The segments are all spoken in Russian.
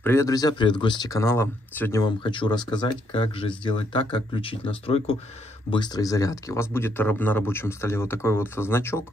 Привет, друзья, привет, гости канала. Сегодня вам хочу рассказать, как же сделать так, как включить настройку быстрой зарядки. У вас будет на рабочем столе вот такой вот значок.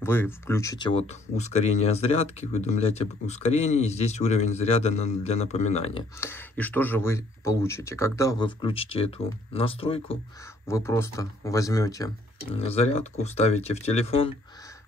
Вы включите вот ускорение зарядки, уведомляете об ускорении, здесь уровень заряда для напоминания. И что же вы получите? Когда вы включите эту настройку, вы просто возьмете зарядку, ставите в телефон,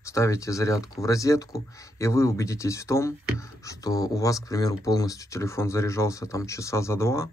ставите зарядку в розетку, и вы убедитесь в том, что у вас, к примеру, полностью телефон заряжался там часа за два,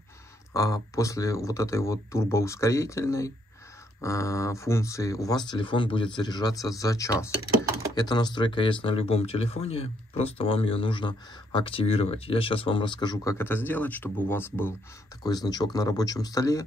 а после вот этой вот турбоускорительной функции у вас телефон будет заряжаться за час. Эта настройка есть на любом телефоне, просто вам ее нужно активировать. Я сейчас вам расскажу, как это сделать, чтобы у вас был такой значок на рабочем столе.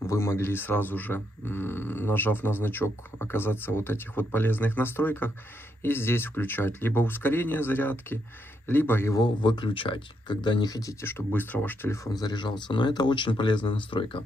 Вы могли сразу же, нажав на значок, оказаться вот этих вот полезных настройках. И здесь включать либо ускорение зарядки, либо его выключать, когда не хотите, чтобы быстро ваш телефон заряжался. Но это очень полезная настройка.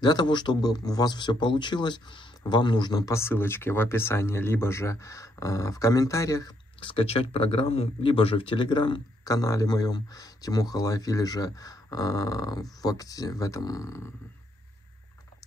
Для того, чтобы у вас все получилось, вам нужно по ссылочке в описании, либо же э, в комментариях скачать программу, либо же в телеграм-канале моем Тимоха Life, или же э, в, в этом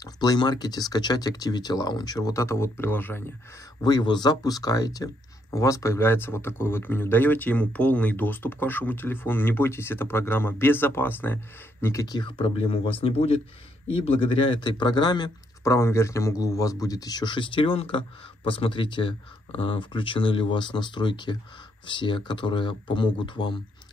в Play Market скачать Activity Launcher, вот это вот приложение. Вы его запускаете, у вас появляется вот такое вот меню. Даете ему полный доступ к вашему телефону. Не бойтесь, эта программа безопасная, никаких проблем у вас не будет. И благодаря этой программе в правом верхнем углу у вас будет еще шестеренка. Посмотрите, э, включены ли у вас настройки все, которые помогут вам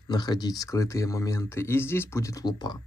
находить скрытые моменты. И здесь будет лупа.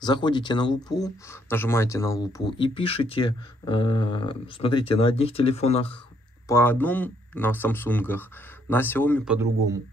Заходите на лупу, нажимаете на лупу и пишите, э, смотрите, на одних телефонах по одному, на Samsung, на Xiaomi по-другому.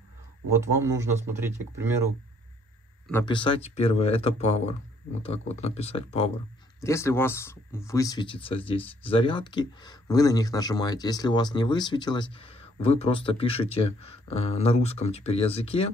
Вот вам нужно, смотрите, к примеру, написать первое, это Power. Вот так вот написать Power. Если у вас высветится здесь зарядки, вы на них нажимаете. Если у вас не высветилось, вы просто пишете э, на русском теперь языке,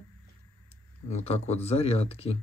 вот так вот, зарядки.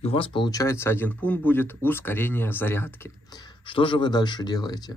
И у вас получается один пункт будет ускорение зарядки. Что же вы дальше делаете?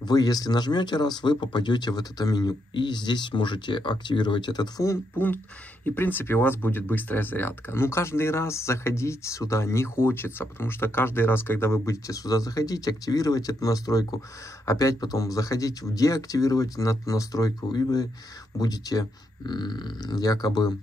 Вы, если нажмете раз, вы попадете в это меню. И здесь можете активировать этот пункт. И, в принципе, у вас будет быстрая зарядка. Но каждый раз заходить сюда не хочется. Потому что каждый раз, когда вы будете сюда заходить, активировать эту настройку, опять потом заходить, деактивировать эту настройку. И вы будете якобы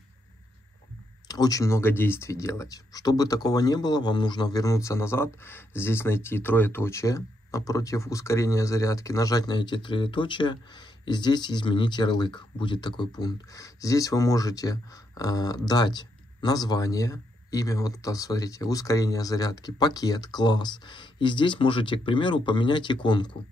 очень много действий делать. Чтобы такого не было, вам нужно вернуться назад. Здесь найти троеточие напротив ускорения зарядки, нажать на эти троеточия и здесь изменить ярлык, будет такой пункт. Здесь вы можете э, дать название, имя, вот там, смотрите, ускорение зарядки, пакет, класс. И здесь можете, к примеру, поменять иконку,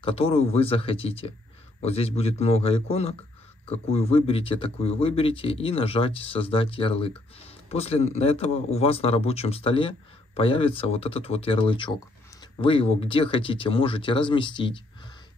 которую вы захотите. Вот здесь будет много иконок, какую выберете, такую выберите и нажать создать ярлык. После этого у вас на рабочем столе появится вот этот вот ярлычок. Вы его где хотите можете разместить.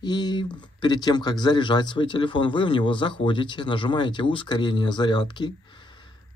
И перед тем, как заряжать свой телефон, вы в него заходите, нажимаете ускорение зарядки,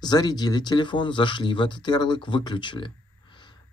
зарядили телефон, зашли в этот ярлык, выключили.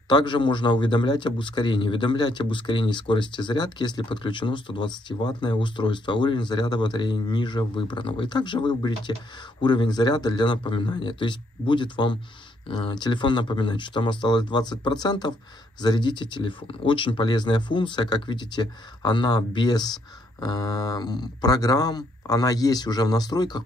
Также можно уведомлять об ускорении. Уведомлять об ускорении скорости зарядки, если подключено 120-ваттное устройство, а уровень заряда батареи ниже выбранного. И также выберите уровень заряда для напоминания. То есть будет вам телефон напоминать, что там осталось 20%, зарядите телефон. Очень полезная функция, как видите, она без э, программ, она есть уже в настройках,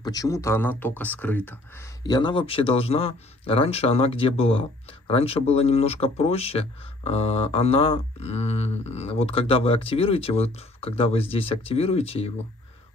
почему-то она только скрыта. И она вообще должна, раньше она где была? Раньше было немножко проще, э, она, э, вот когда вы активируете, вот когда вы здесь активируете его,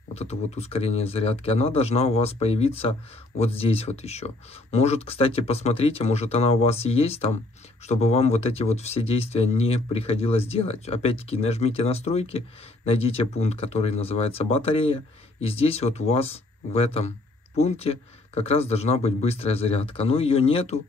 вот это вот ускорение зарядки, она должна у вас появиться вот здесь вот еще. Может, кстати, посмотрите, может она у вас и есть там, чтобы вам вот эти вот все действия не приходилось делать. Опять-таки, нажмите настройки, найдите пункт, который называется батарея, и здесь вот у вас в этом пункте как раз должна быть быстрая зарядка. Но ее нету.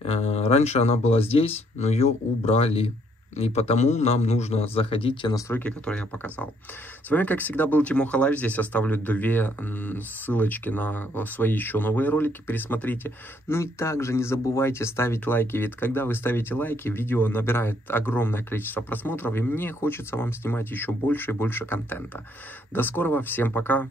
Э, раньше она была здесь, но ее убрали. И потому нам нужно заходить в те настройки, которые я показал. С вами, как всегда, был Тимоха Лайв. Здесь оставлю две ссылочки на э, свои еще новые ролики. Пересмотрите. Ну и также не забывайте ставить лайки. Ведь когда вы ставите лайки, видео набирает огромное количество просмотров. И мне хочется вам снимать еще больше и больше контента. До скорого. Всем пока.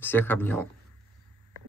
Всех обнял.